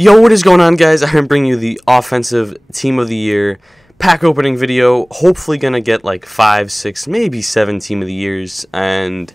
Yo, what is going on, guys? I'm bringing you the offensive team of the year pack opening video. Hopefully, gonna get like five, six, maybe seven team of the years, and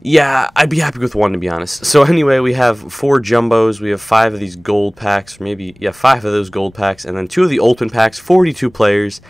yeah, I'd be happy with one to be honest. So anyway, we have four jumbos. We have five of these gold packs, or maybe yeah, five of those gold packs, and then two of the open packs. 42 players.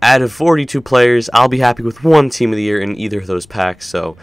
Out of 42 players, I'll be happy with one team of the year in either of those packs. So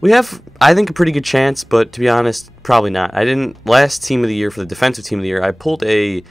we have, I think, a pretty good chance, but to be honest, probably not. I didn't, last team of the year for the defensive team of the year, I pulled a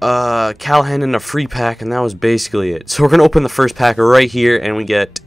uh, Callahan in a free pack, and that was basically it. So we're going to open the first pack right here, and we get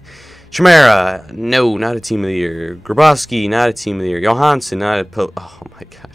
Chimera, no, not a team of the year. Grabovski, not a team of the year. Johansson, not a, oh my god.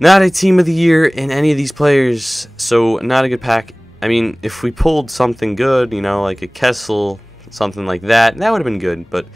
Not a team of the year in any of these players, so not a good pack. I mean, if we pulled something good, you know, like a Kessel, something like that, that would have been good, but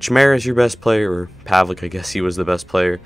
Chimera is your best player, or Pavlik, I guess he was the best player.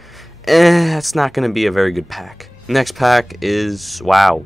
Eh, it's not going to be a very good pack. Next pack is, wow.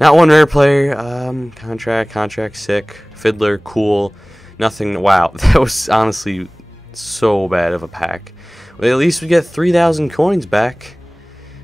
Not one rare player, um, contract, contract, sick, Fiddler, cool, nothing, wow. That was honestly so bad of a pack. Well, at least we get 3,000 coins back.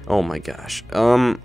Oh my gosh. Um,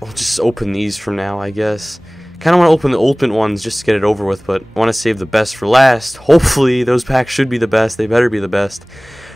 we'll just open these from now, I guess kind of want to open the ultimate ones just to get it over with, but I want to save the best for last. Hopefully, those packs should be the best. They better be the best.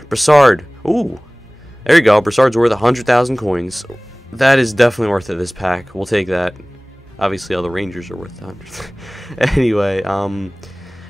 Brassard. Ooh. There you go. Brassard's worth 100,000 coins. That is definitely worth it, this pack. We'll take that. Obviously, all the Rangers are worth 100. anyway, um,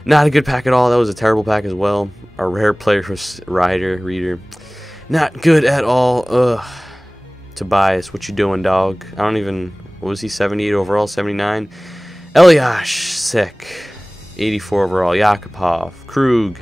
not a good pack at all. That was a terrible pack as well. A rare player for Ryder, Reader. Not good at all. Ugh. Tobias, what you doing, dog? I don't even what was he, 78 overall, 79? Eliash, sick. 84 overall, Yakupov, Krug,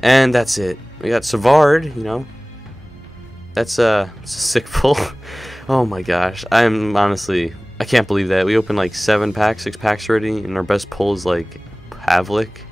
and that's it. We got Savard, you know. That's, uh, that's a sick pull. oh my gosh. I'm honestly, I can't believe that. We opened like seven packs, six packs already, and our best pull is like Pavlik.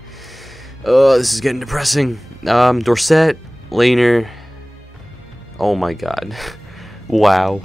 Oh, this is getting depressing. Um, Dorsett, Lehner. Oh my god. wow.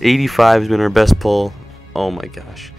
85 has been our best pull. Oh my gosh.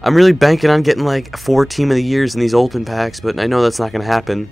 I'm really banking on getting like four team of the years in these open packs, but I know that's not going to happen.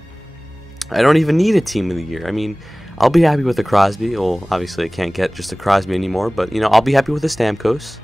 I don't even need a team of the year. I mean, I'll be happy with a Crosby. Well, obviously I can't get just a Crosby anymore, but you know, I'll be happy with a Stamkos.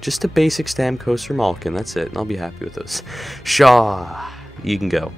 Just a basic Stamkos or Malkin. That's it. And I'll be happy with those. Shaw, you can go.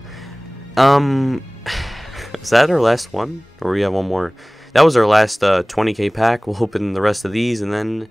Um, is that our last one, or we have one more? That was our last uh, 20k pack. We'll open the rest of these, and then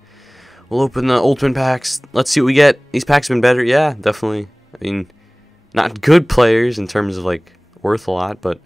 We'll open the ultimate packs. Let's see what we get. These packs have been better. Yeah, definitely. I mean, not good players in terms of, like, worth a lot, but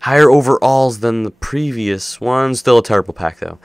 higher overalls than the previous one. Still a terrible pack, though.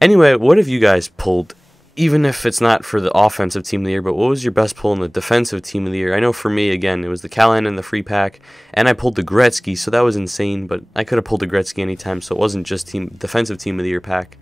Anyway, what have you guys pulled? Even if it's not for the offensive team of the year, but what was your best pull in the defensive team of the year? I know for me, again, it was the Callahan and the free pack, and I pulled the Gretzky, so that was insane, but I could have pulled the Gretzky anytime, so it wasn't just team defensive team of the year pack.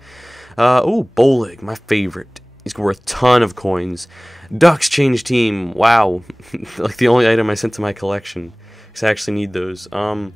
Uh, oh, Bollig, my favorite. He's worth a ton of coins. Ducks change team. Wow. like the only item I sent to my collection. Because I actually need those. Um,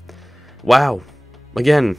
wow. Again,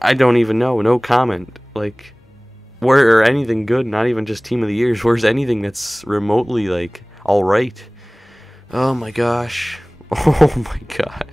I don't even know. No comment. Like, where or anything good, not even just team of the years. Where's anything that's remotely, like, alright? Oh my gosh. Oh my god.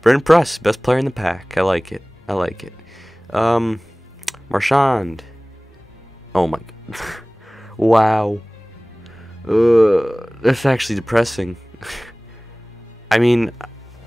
Brent Press, best player in the pack. I like it. I like it. Um, Marchand. Oh my. Wow. Uh, that's actually depressing. I mean,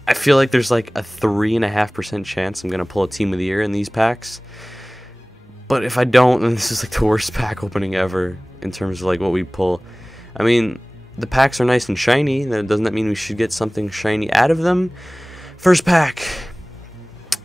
I feel like there's like a three and a half percent chance I'm gonna pull a team of the year in these packs. But if I don't, then this is like the worst pack opening ever in terms of like what we pull. I mean, the packs are nice and shiny. Doesn't that mean we should get something shiny out of them? First pack.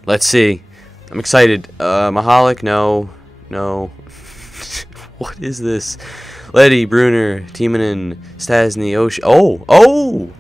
Let's see. I'm excited. Uh, Mahalik, no, no. What is this? Letty, Brunner, Timonen, Stastny, Oshie. Oh, oh!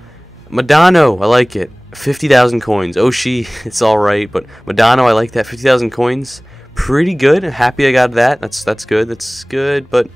Modano, I like it. 50,000 coins. Oshie, it's alright, but Modano, I like that. 50,000 coins. Pretty good. Happy I got that. That's that's good. That's good, but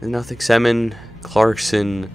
nothing. Semin, Clarkson,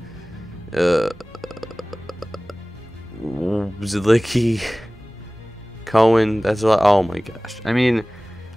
uh, Zlicki, Cohen. That's a lot. Oh my gosh. I mean,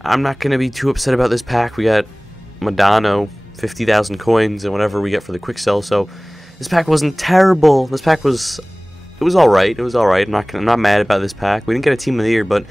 I'm not going to be too upset about this pack. We got Modano, 50,000 coins, and whatever we get for the quick sell. So this pack wasn't terrible. This pack was, it was all right. It was all right. I'm not, I'm not mad about this pack. We didn't get a team of the year, but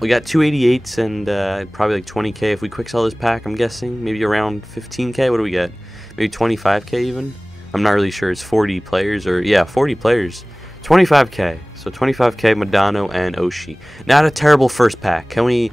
we got 288s and uh, probably like 20k if we quick sell this pack. I'm guessing maybe around 15k. What do we get? Maybe 25k even. I'm not really sure. It's 40 players or yeah, 40 players. 25k. So 25k Modano and Oshie. Not a terrible first pack. Can we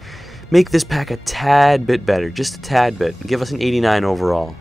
make this pack a tad bit better? Just a tad bit. Give us an 89 overall.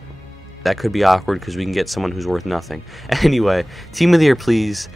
That could be awkward because we can get someone who's worth nothing. Anyway, team of the year, please.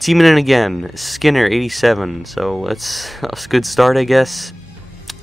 Teaming in again, Skinner, 87. So that's a good start, I guess.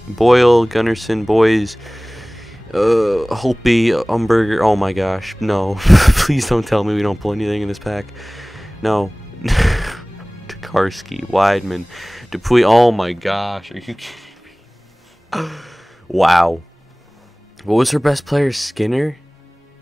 Boyle, Gunnarsson, Boys, uh, Holtby, Umberger. Oh my gosh, no. Please don't tell me we don't pull anything in this pack. No. Tokarski, Wideman, Dupuis. Oh my gosh, are you kidding? Wow. What was her best player, Skinner,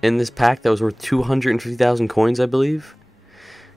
in this pack that was worth 250,000 coins, I believe?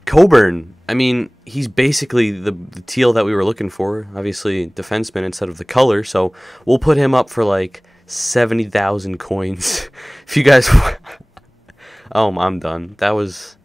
Coburn, I mean, he's basically the, the teal that we were looking for. Obviously, defenseman instead of the color. So we'll put him up for like 70,000 coins. if you guys. oh, I'm done. That was.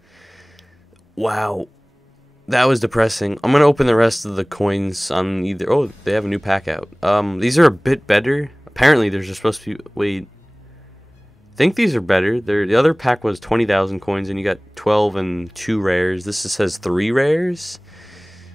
Wow. That was depressing. I'm to open the rest of the coins on either. Oh, they have a new pack out. Um, These are a bit better. Apparently, there's supposed to be. Wait think these are better. They're, the other pack was 20,000 coins, and you got 12 and 2 rares. This says 3 rares.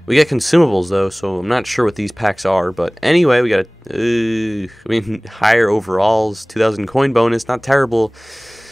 We get consumables, though, so I'm not sure what these packs are. But anyway, we got, uh, I mean, higher overalls, 2,000 coin bonus. Not terrible,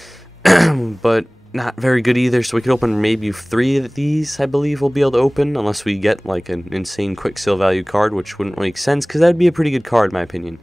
but not very good either. So we could open maybe three of these, I believe we'll be able to open, unless we get, like, an insane quick sale value card, which wouldn't make sense, because that would be a pretty good card, in my opinion.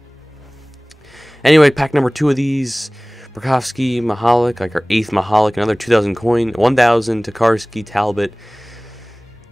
Anyway, pack number two of these. Burakovsky, Mahalik, like our eighth Mahalik, another 2,000 coin, 1,000, Tokarski, Talbot.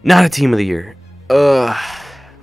Not a team of the year. Ugh.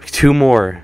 Two more.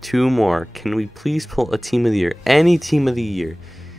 Two more. Can we please pull a team of the year? Any team of the year.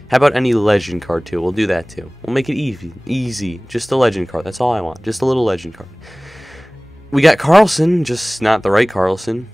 How about any legend card too? We'll do that too. We'll make it easy. Easy. Just a legend card. That's all I want. Just a little legend card. We got Carlson, just not the right Carlson.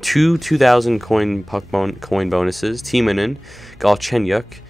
Two 2,000 coin puck bon coin bonuses. Timonen, Galchenyuk,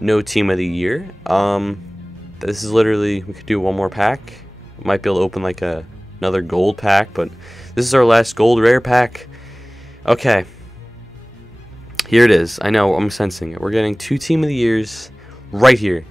no team of the year. Um, this is literally, we could do one more pack. Might be able to open like a another gold pack, but this is our last gold rare pack. Okay. Here it is. I know, I'm sensing it. We're getting two team of the years right here.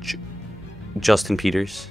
J Justin Peters.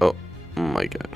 Oh, oh my god.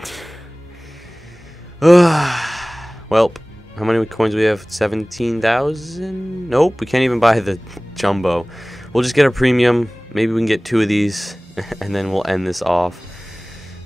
well, how many coins we have? 17,000? Nope, we can't even buy the jumbo. We'll just get a premium. Maybe we can get two of these, and then we'll end this off.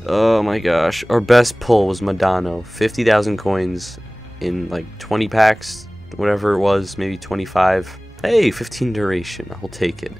Oh my gosh. Our best pull was Modano. 50,000 coins in like 20 packs, whatever it was, maybe 25. Hey, 15 duration. I'll take it.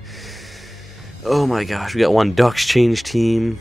Oh my gosh. We got one Ducks change team.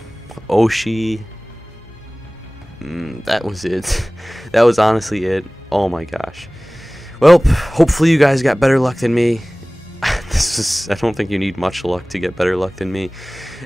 Oshie. Mm, that was it. that was honestly it. Oh my gosh. Well, hopefully you guys got better luck than me this is, I don't think you need much luck to get better luck than me.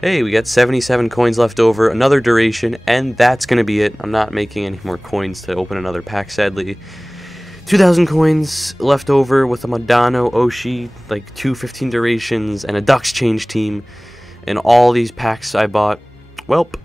Hey, we got 77 coins left over, another duration, and that's going to be it. I'm not making any more coins to open another pack, sadly. 2,000 coins left over with a Modano, Oshie, like two 15 durations, and a Ducks change team. And all these packs I bought, welp,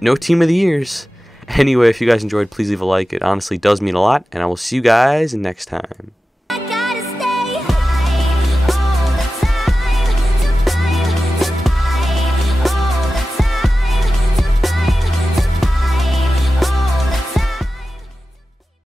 no team of the years. Anyway, if you guys enjoyed, please leave a like. It honestly does mean a lot, and I will see you guys next time.